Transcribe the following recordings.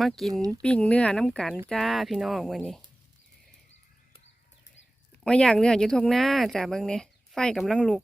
มากินปิ้งเนื้อน้ำกันจ้าพี่น้องวันนี้ มาอยากเนื้ออยู่ทงหน้าจ้าเบิ่งเนี่ยไฟกำลังลุก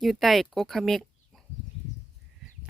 อยู่ใต้กกขมิก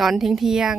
ตอนเที่ยงเที่ยง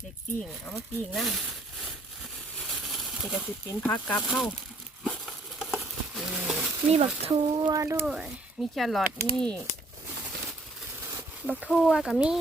เด็กปิ้งเอามาปิ้งนั่นเด็กกระสิเป็นพักกับเข้าอืมมีบักทั่วด้วย มีแครอทนี่ บักทั่วกับมี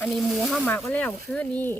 อันนี้หมูเข้ามักมาแล้วเมื่อนี่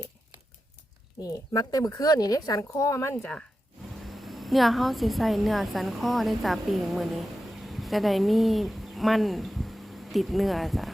นี่ มักเต็มคือคืนนี่เด็กสันข้อมันจ้ะเนื้อเข้าสิใส่เนื้อสันข้อได้จ้าปีงมือนี้จะได้มีมันติดเนื้อจ้ะ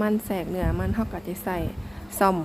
มันแสกเนื้อมันเข้ากับจะใส่ซ่อม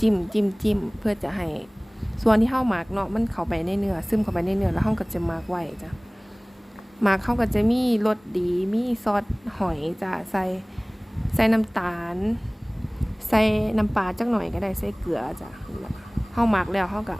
จิ้มจิ้มจิ้มเพื่อจะให้ส่วนที่เข้าหมักเนาะมันเข้าไปในเนื้อซึมเข้าไปในเนื้อแล้วเข้าก็จะหมักไว้จ้ะหมักเข้าก็จะมีรสดีมีซอสหอยจ้ะใส่ใส่น้ำตาล ใส่น้ำปลาจักหน่อยก็ได้ใส่เกลือจ้ะเฮาหมักแล้วเฮาก็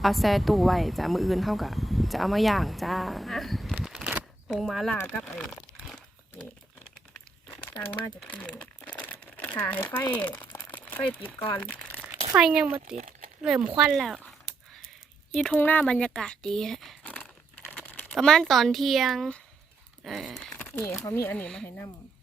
เอาแช่ตู้ไว้จ้ะมื้ออื่นเฮาก็จะเอามาย่างจ้าผงมาล่ากับไอ้นี่จ้างมาจากที่นี่ค่ะให้ไฟไฟติดก่อน ไฟยังมาติด เริ่มควันแล้วอยี่ทุ่งหน้าบรรยากาศดีฮะประมาณตอนเที่ยงอ่านี่เขามีอันนี้มาให้นำ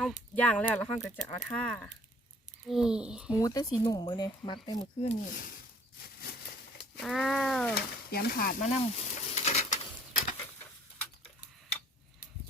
เฮาย่างแล้วแล้วเฮาก็จะเอาท่านี่หมูแต่สีหนุ่มมื้อนี้มักแต่มื้อคืนนี่ว้าวเตรียมถาดมานำ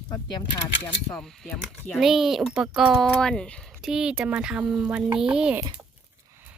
ก็เตรียมถาดเตรียมซ่อมเตรียมเขียงนี่อุปกรณ์ที่จะมาทำวันนี้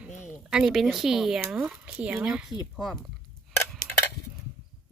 นี่อันนี้เป็นเขียงเขียง มีแนวขีบพร้อม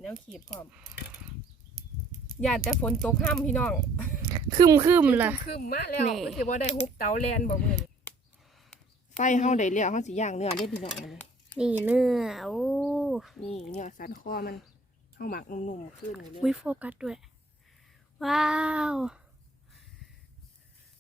แนวขีบพร้อมอยากจะฝนตกห้ามพี่น้อง คึมคึมๆล่ะ คืมมาแล้วนี่ก็สิบ่ได้ฮุบเตาแลนบ่มื้อนี้ไฟเฮาได้แล้วเฮาสิย่างเนื้อได้พี่น้องมื้อนี้นี่เนื้อโอ้นี่เนื้อสันคอมันเฮาหมักนุ่มๆขึ้นนี่เลวิยโฟกัสด้วย ว้าว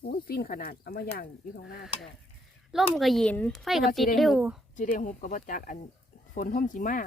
อุ้ยฟินขนาดเอามาย่างอยู่ตรงหน้าแล้วล่มก็เย็น ไฟก็ติดเร็ว สิได้ฮุบก็บ่จักอันฝนท่อมสิมา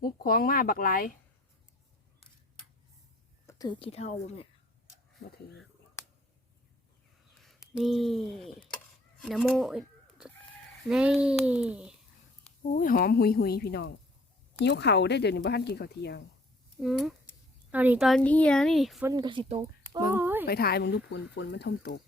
ฮุบของมาบักหลาย ถือกี่เท่าบ่เนี่ยบ่ถือนี่นโมนี่อุ้ยหอมหุยๆพี่น้องหิวข้าวได้เดี๋ยวนี้บ่ทันกินข้าวเที่ยง อืมตอนนี้ตอนเที่ยงนี่ฝนก็สิตกโอ้เบิ่งยไปถ่ายมึงดูฝนฝนมันท่อมตก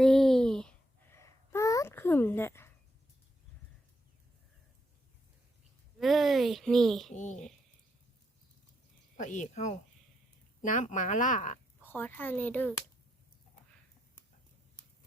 นี่ปาดขึ้นแหละเลยนี่นี่พระเอกเฮา น้ำหมาล่า ขอทานในเด้อ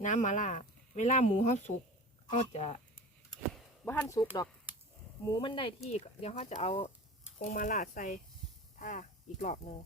น้ำหมาล่า เวลาหมูเฮาสุกเฮาจะบ่ทันสุกดอก หมูมันได้ที่ก็เดี๋ยวเฮาจะเอาพงมาล่าใส่ท่าอีกรอบหนึง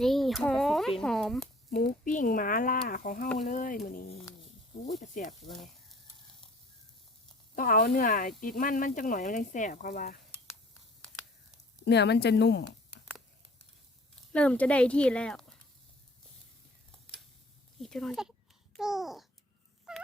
นี่หอมมันก็สิเป็นหอมหมูปิ้งหมาล่าของเฮาเลยมื้อนี้อู้จะแซ่บเลย ต้องเอาเนื้อติดมันมันจังหน่อยมันจังแซ่บเขาว่า เนื้อมันจะนุ่ม เริ่มจะได้ที่แล้ว อีกจังหน่อยนี่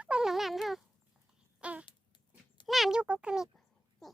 เบิ่งหนองน้ำเฮาอ่าน้ำยูกุกขมิกนี่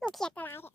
ลูกเขียดกระไรแท้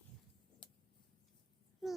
นี่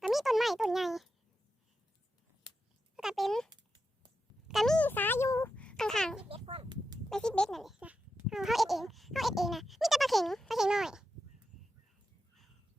ก็มีต้นไม้ต้นใหญ่ก็เป็นก็มีสาอยู่ข้างๆไปซิดเบ็ดนั่นนี่นะเฮาเฮาเอ็ดเองเฮาเอ็ดเองนะมีแต่ปลาเข็งปลาเข็งน้อย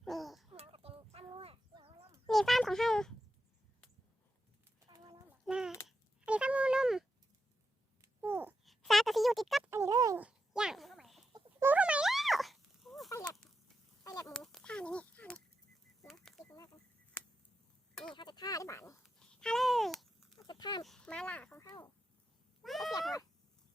นี่ นี่ฟาร์มของเฮาน่าอันนี้ฟาร์มงูนมนี่ซากระซิอยู่ติดกับอันนี้เลยนี่อย่างหมูเข้ามาแล้วไฟแลบไฟแลบหมูท่านี่นี่ท่านี่เนาะติดมากเลยนี่เขาจะท่าได้บาทนี่ท่าเลยเขาจะท่า มาล่าของเขาไม่เสียบเหรอ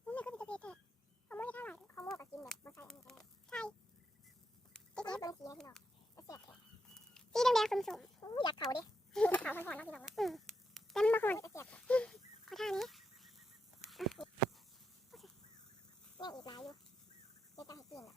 นี่ก็เป็นกระเพาะแท้เขาไม่ได้เท่าไหร่เขาโม่กับกินแบบมาใส่อันนี้ก็ได้ใช่เจ๊เจ๊เป็นสีพี่น้องกระเสียบแท้สีแดงๆสุ่มๆอู้อยากเขาดิเขาหอนๆเนาะพี่น้องเนาะอืมแต่มันมาหอนกระเสียบขอท่านี้อะแม่อีกหลายอยู่เดี๋ยวจะให้กินอะ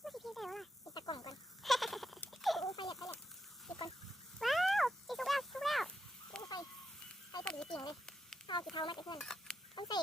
ไม่ใช่พี่ใจว่าติดตะกล่องกันอู้ไฟเหล็กไฟเหล็กติดก่อนว้าวติดสุกแล้วสุกแล้วอู้ไฟไฟพอดีปิ่งเลย ข้าวสีเทามาจากเพื่อนต้องใส่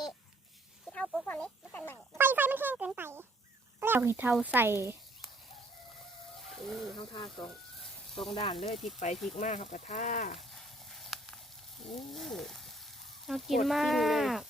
สีเทาปุ๊บก่อนเลยไม่ใส่ใหม่ไฟไฟมันแห้งเกินไปเอาขี้เท่าใส่นี่เขาท่าสองสองด่านเลยพลิกไปพลิกมาครับกระท่าอู้น่ากินมาโคตรฟินเลยก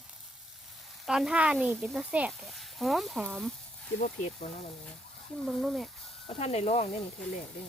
ตอนท่านี่เป็นตะแซ่บเลยหอมหอมคิดว่าเผ็ดกว่านั้นมันนี้ชิมเบิ่งดูแม่ยเพราะท่านในร่องเนี่ยมันเทแหลกเด้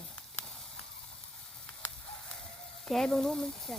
แจ๊เบิ่งดูมันใส่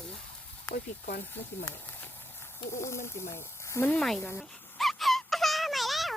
โอ้ยผิดก่อนไมันสิใหม่ อู้อู้อู้มันสิใหม่มันใหม่แล้วนะใหม่แล้ว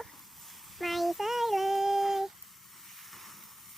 ใหม่ใส่เลย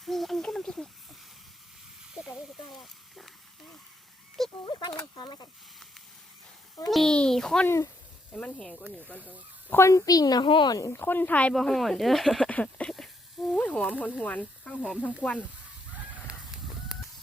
นี่อันนี้ก็น้ำพริกนี่พริกเลยพริกเลยพริกอุ้ยควันมันหอมมาสั่นนี่คนให้มันแห้งกว่านี้ก่อนต้องคนปิ่งนะห่อน คนไทยบ่ห่อนเด้ออู้ยหอมหวนหวนๆทั้งหอมทั้งควัน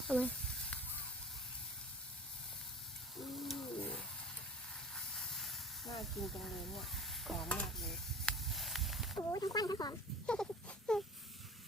ทำไม อู้น่า กินจังเลยเนี่ยหอมมากเลยโอ้ยทั้งควันทั้งหอม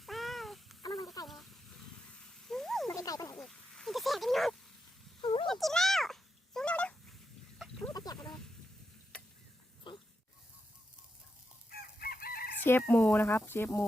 ว้าวเอามามันไก่เลยอืมมันไก่ตัวไหนอีกมันจะแซ่บดิพี่น้องโอ้ยอยากกินแล้วสูงเร็วเร็วอุ้ยจะแซ่บไปเลยเชฟโมนะครับเชฟโม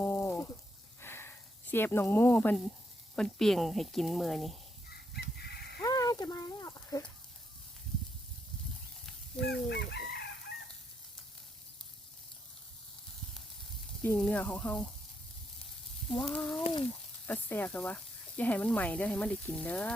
เชฟน้องโมเพิ่นเพิ่นเปลี่ยงให้กินมื้อนี้อ้าจะมาแล้วนี่ ปิ้งเนื้อของเฮาว้าวตะแซ่บเลยวะอย่าให้มันใหม่เด้อให้มันได้กินเด้อ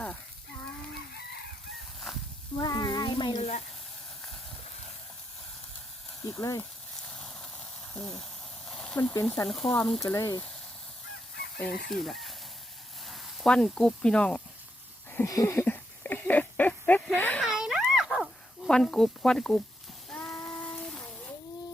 ว้ายใหม่แล้วละอีกเลยเออมันเป็นสันคอมันก็เลยเป็นจังสี่ละควันกรุบพี่น้องควันกรุบควันกรุบว้ายใหม่นี่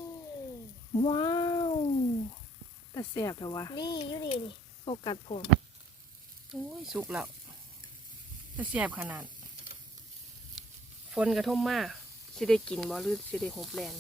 ว้าวตะแซ่บเลยวะนี่อยู่นี่นี่โฟกัสผมโอ้ยสุกแล้วจะเสียบขนาด ฝนกระทบมากสิได้กินบ่หรือสิได้หบแลน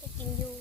จะกินอยู่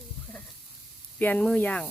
เปลี่ยนมือย่าง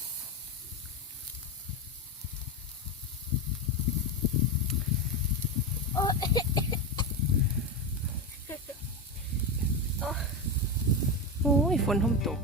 โอ้ยฝนท่มตก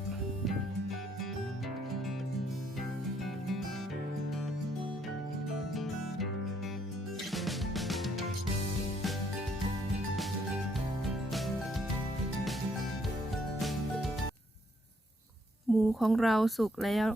หมูของเราสุกแล้ว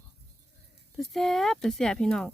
แต่แซ่บแต่แซ่บพี่น้อง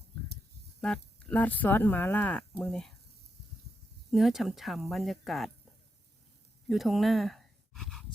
ราดราดซอสหมาล่าเบิ่งนี่เนื้อฉ่ำๆบรรยากาศ อยู่ตรงหน้า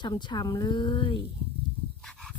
ฉ่ำๆเลย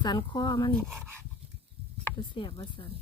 สันข้อมันแต่แซ่บว่าสัน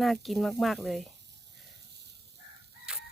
น่ากินมากๆเลย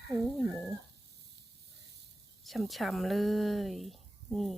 โอ้ยหมูฉ่ำๆเลย นี่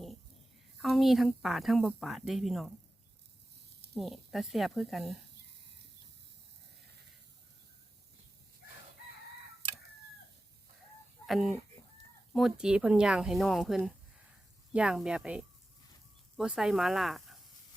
เขามีทั้งปาดทั้งบปาดเด้พี่น้อง นี่ตาเสียบเพื่อกันอันโมจิเพิ่นย่างให้น้องเพิ่นย่างแบบไอ้บ่ใส่หมาล่า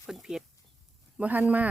เพิ่นเผ็ดบ่ทันมา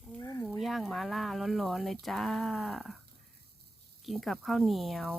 โอ้หมูย่างหมาล่าร้อนๆเลยจ้า กินกับข้าวเหนียว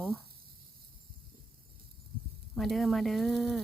มาเด้อ มาเด้อ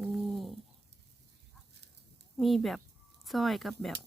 นี่ มีแบบซอยกับแบบ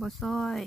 บ่ซอย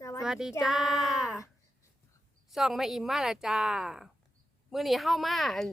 สวัสดีจ้าส่องมาอิ่มมาแล้วจ้า มื้อนี้เข้ามาอัน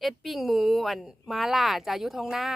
เอ็ดปิ้งหมูอันมาล่าจ้าอยู่ท้องหน้า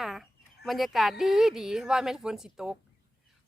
บรรยากาศดีดีว่าแม่นฝนสิตก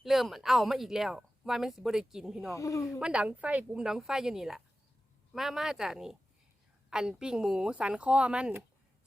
เริ่มมันเอามาอีกแล้วว่าแม่นสิบ่ได้กินพี่น้อง มันดังไฟปุ่มดังไฟอยู่นี่แหละมามาจ้ะนี่ อันปิ้งหมูสันคอมัน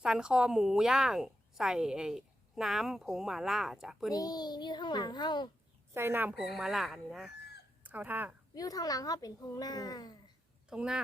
สันคอหมูย่าง ใส่ไอ้น้ำผงหมาล่าจ้ะเพิ่นนี่วิวทางหลังเฮาใส่น้ำผงหมาล่านี่นะเข้าท่าวิวทางหลังเฮาเป็นทุ่งนาอืมตรงหน้า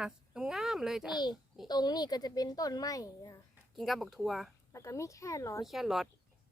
งามๆเลยจ้ะนี่นี่ตรงนี้ก็จะเป็นต้นไม้อะกินกับบักทัวแล้วก็มีแค่รอมีทแค่รส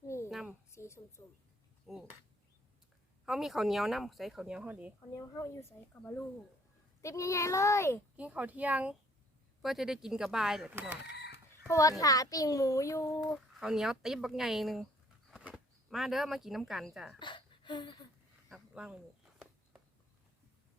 นี่น้สีส้มอืม เขามีข้าวเหนียวน้ำใส่ข้าวเหนียวเขาดีๆเขาวเหนี้ยวเฮาอยู่ใส่กับบาลูติ๊บใหญ่ๆเลย กินข้าวเที่ยง เพื่อจะได้กินกับบ่ายแหละพี่น้องเพราะว่าถาปิ่งหมูอยู่ข้าวเหนียวติ๊บบักไงหนึ่งมาเด้อมากินน้ำกันจ้ะครับว่างไว้นี่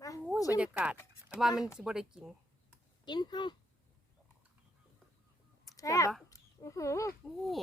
มาบชิรมรยากาศว่ามันสิบ่ได้กินกินเฮาแซ่แซ่บบปะอือหือนี่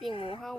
ปิ้งหมูเฮา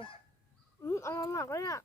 อืมอร่อยมากเลยอะ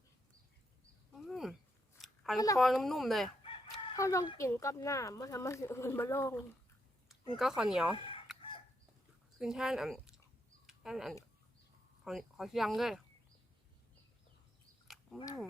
อืมหันคอนุ่มๆเลยเขาต้องกินกับน้ำมาทำมาสิอื่นมาลงมันก็ข้าวเหนียวขึ้นแท่นอันแท่นอันขอขอเชียงด้วยอืม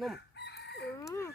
นุ่มอืม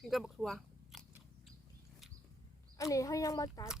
กินกับบักทัวอันนี้เขายังมาตัด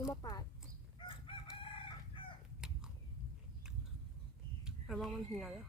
ยังมาปาดระวังมันเหี่ยวแล้ว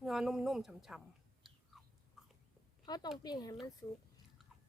เนื้อนุ่มๆฉ่ำเขาต้องปิ้งให้มันสุก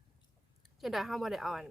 ๆเจะได้ห้ามว่าได้เอาอัน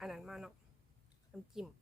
อันนั้นมาเนาะน้ำจิ้มอืม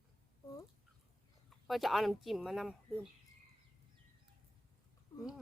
ว่าจะเอาน้ำจิ้มมานำลืมอืม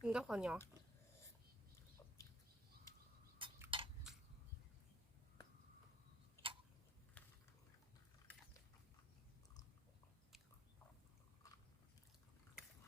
กินกับข้าวเหนียว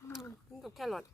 อืมกินกับแครอท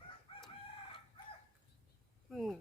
อืม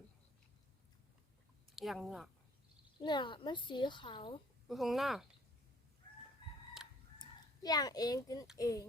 อย่างเนื้อเนี่ยมันสีขาวดูตรงหน้า ย่างเองกินเอง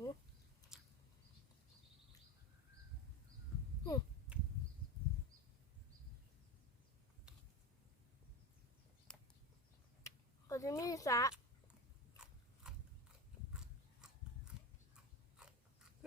ก็จะมีสระ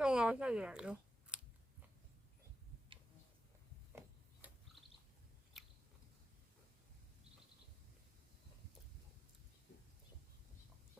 ลองเอาใส่ใหญ่ดู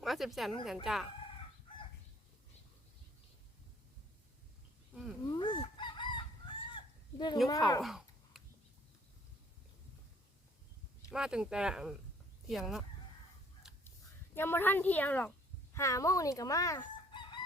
มาสิบแสนต้องแสนจ้า อืม อืม เดือดยุคมาเขากมาตั้งแต่เที่ยงเนาะยังมาท่านเที่ยงหรอกหาโมงนี่ก็มา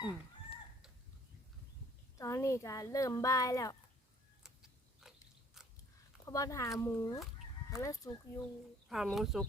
อืมตอนนี้ก็เริ่มบ่ายแล้วเพราะว่าถาหมูมันแล้วสุกอยู่พาหมูสุก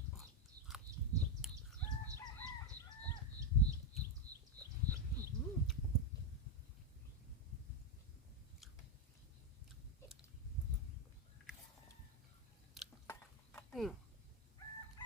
อืม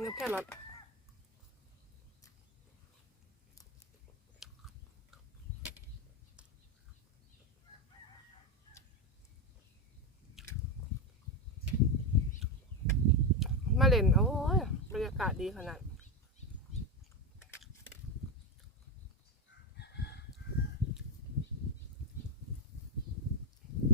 กินกับแค่รสมาเล่น โอ้ยบรรยากาศดีขนาด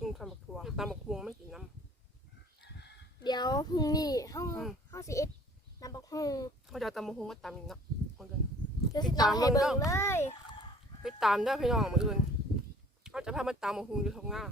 กินตำบักทัวตำบักพวงไม่กินน้ เดี๋ยวพรุ่งนี้เฮา อืม เฮาสิเอ็ดน้ำบักฮุงำเขาจะเอาตำบักพวงก็ตำอีกเนาะเหมือนกัน เดี๋ยวสิ ติด ตาตามมให้เบิ่เบิ่งงเด้อเลยไปตามได้อพี่น้องมืออื่นเขาจะพามาตำบักพวงอยู่ทางหน้า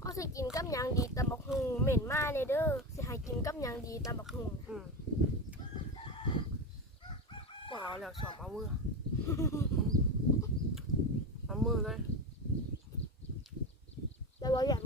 เฮาสิกินกับหยังดีตำบักฮุงเหม็นมาเลยเด้อสิให้กินกับหยังดีตำบักฮุงอืมว้าวแล้วสอมเอามือเอามือเลยแต่ว่าอย่ามื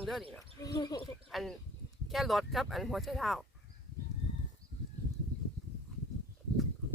งเด้อนี่นะอันแค่รถครับ อันหัวไชเท้า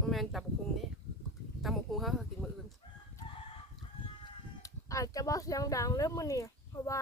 แมนตับกุงนี่ตับกุงเขากินมืออื่น อาจจะบอกเสียงดังเริ่มมันเนี่ยเพราะว่า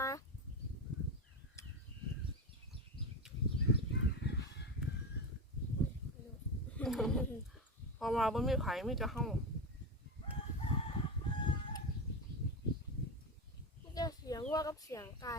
เพราะว่าบ่มีไผ่มีจะห้องมัจะเสียงวัวกับเสียงไก่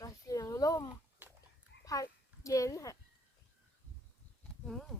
กับเสียงลมพัดเย็นฮะอืม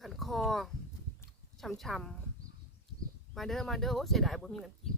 สันคอช่ำๆมาเด้อมาเด้อโอ้เสียดายบ่มีน้ำจิ้ม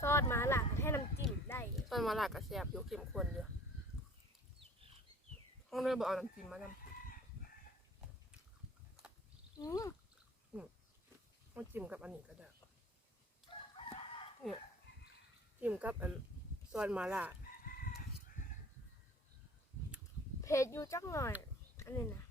ซอสหมาหลักให้น้ำจิ้มได้ ตอนมาลากก็แซ่บอยู่เข้มข้นอยู่ห้องเลยบ่เอาน้ำจิ้มมานำอืมมาจิ้มกับอันนี้ก็ได้เนี่ย จิ้มกับอันซอสมาล่าเผ็ดอยู่จักหน่อย อันนี้นะ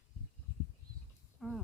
อืม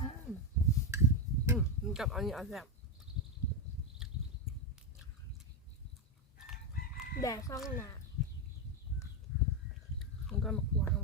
อืมอืมมันกับอันนี้เอาแซ่บแดดซ่องหนามันก็มาควาง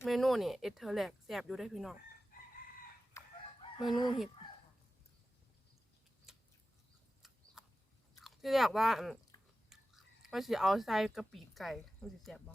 เมนูนี่เอดเทอร์แลกแซ่บอยู่ได้อพี่น้องเมนูเห็ดที่แรกว่าอันว่าสิเอาใส่กระปีกไก่มันสิแซ่บบ่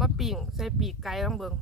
มาปิ่งใส่ปีกไก่ต้องเบิ่ง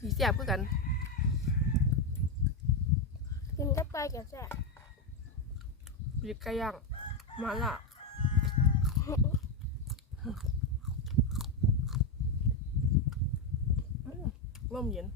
สีแซ่บคือกันกินกับไปกับแซ่บปีกไก่ย่างมาละอืม ร่มเย็น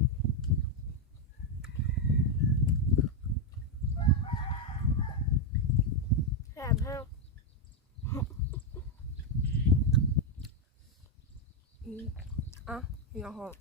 แซ่บแห้งอืมอะนี่เอาหอม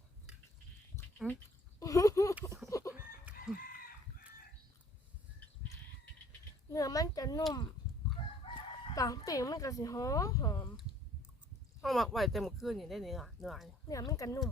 เนื้อมันจะนุ่มต่างปีกมันก็สิหอมหอมห้องมักไว้เต็มอคืนนี่ได้เนื้อเนื้อนี่เนื้อมันก็นุ่ม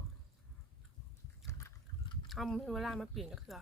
ห้ามให้เวลามาปิ่งก็คือ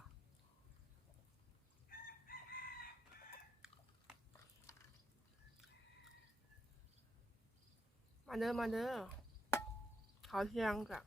มาเด้อมาเด้อเขาวเที่ยงจ้ะ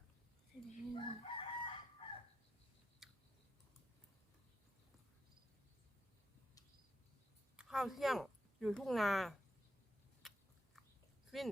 ข้าวเที่ยงอยู่ทุ่งนา ฟิน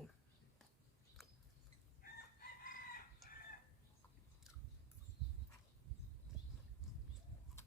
อันนี้อืม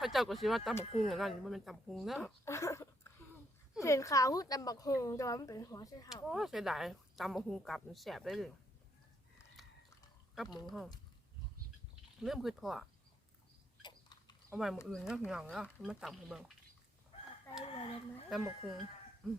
พระเจ้าก็สิว่าตำบักคุงอย่างนั้นมันเป็นตำบักคุงเด้อเห็นขาวคือตำบักฮงแต่ว่ามันเป็นหัวไชเท้าโอ้ยเสียดายตำบักคุงกลับมันแสบได้เลยกับหมูห้องเริ่มคือพอเอาไว้หมดอื่นแล้วพี่น้องแล้วมาตำให้เบิ่งไปเลยได้ไหมตำบักคุงอืม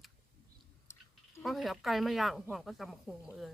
พอเห็บไก่มาย่างห่วงก็ตำบักคุงหมดเลย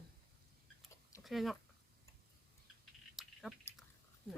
โอเคเนาะ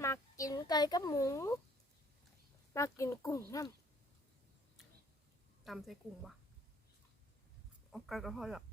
มากินไก่กับหมู มากินกุ้งน้ตำใส่กุ้งปะเอาไก่กระเพาะละำ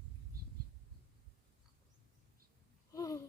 อืม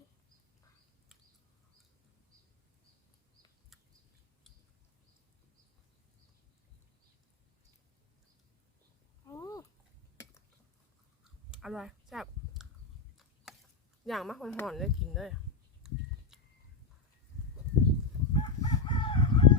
อร่อยแซ่บอย่างมากหอนๆเลยกินเลย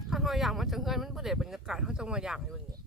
ข้าวหอยอย่างมา จังเฮ้ยมันประเด็บรรยากาศเขาจะมาอย่างอยู่นี่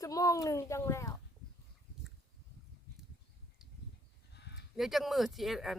ชั่วโมงหนึ่งจังแล้ว เดี๋ยวจังมือซีเอสอัน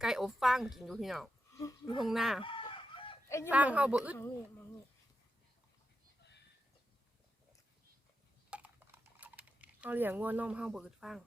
ไก่อบฟางกินอยู่พี่น้องอยู่ข้างหน้า ไอ้ที่สร้างเฮาบ่อึดมงนี่มองนี่เขาเลี้ยงงัวนมเฮาเบิดฟาง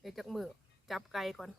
เดี๋ยวจักมือจับไก่ก่อน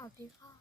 ข่าวดีข้าว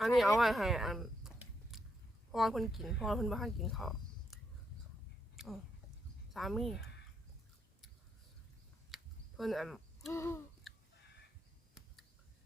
อันนี้เอาไว้ให้อันพอคนกินพอคนบ้านกินเขาวอืมสามีเพิ่นอัน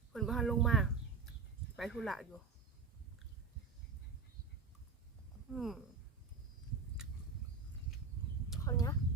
เพิ่นบ้านลงมา ไปธุระอยู่ อืมาวเหนี้ยอื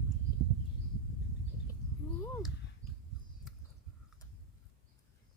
ม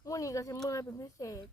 วันนี้ก็จะเมื่อยเป็นพิเศษ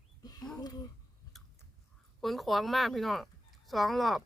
ขนของมากพี่น้องสองรอบ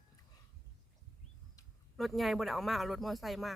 รถใหญ่บ่ได้เอามาเอารถมอไซค์มา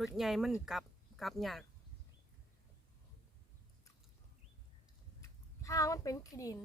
รถใหญ่มันกลับกลับยากทางมันเป็นขีดิน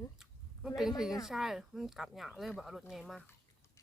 มันเป็นแล้วมันสียากใช่ มันกลับยากเลยบ่เอารถใหญ่มา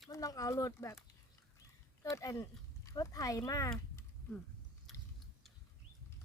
มันต้องเอารถแบบรถแอนรถไถมาอืม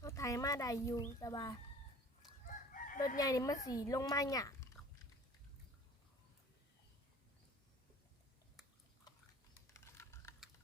รถไถมาได้อยู่แต่ว่ารถใหญ่นี่มันสีลงมาหยาก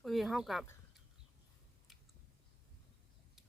วันนี้เท่ากับ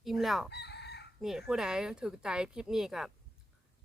อิ่มแล้ว นี่ผู้ใดถือใจคลิปนี้กับ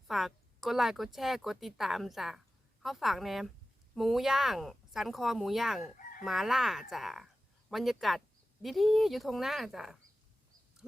ฝากกดไลค์กดแชร์กดติดตามจ้ะเขาฝากแนมหมูย่าง สันคอหมูย่างมาล่าจ้ะบรรยากาศดีๆอยู่ทงหน้าจ้ะ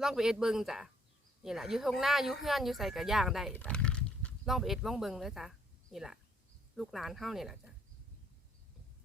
ลองไปเอ็ดเบิงจ้ะ นี่แหละอยู่ทงหน้าอยู่เพื่อนอยู่ใส่กับย่างได้จ้ะลองไปเอ็ดลองเบิงเลยจ้ะนี่แหละลูกหลานเท่านี่แหละจ้ะ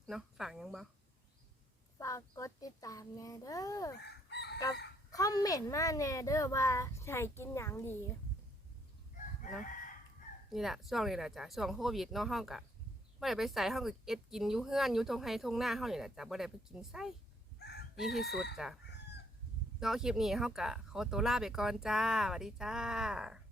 เนาะฝากยังบ่ฝากกดติดตามแน่เด้อกับคอมเมนต์มาแน่เด้อว่าใช้กินอย่างดีเนาะนี่แหละช่วงนี้แหละจ้ะช่วงโควิดเนาะเฮากะไม่ได้ไปใส่เฮาก็เอ็ดกินอยู่เฮือนอยู่ทงไฮทงหน้าเฮานี่แหละจ้ะบ่ได้ไปกินไส้ดีที่สุดจ้ะ เนาะคลิปนี้เฮากะขอตัวลาไปก่อนจ้าสวัสดีจ้า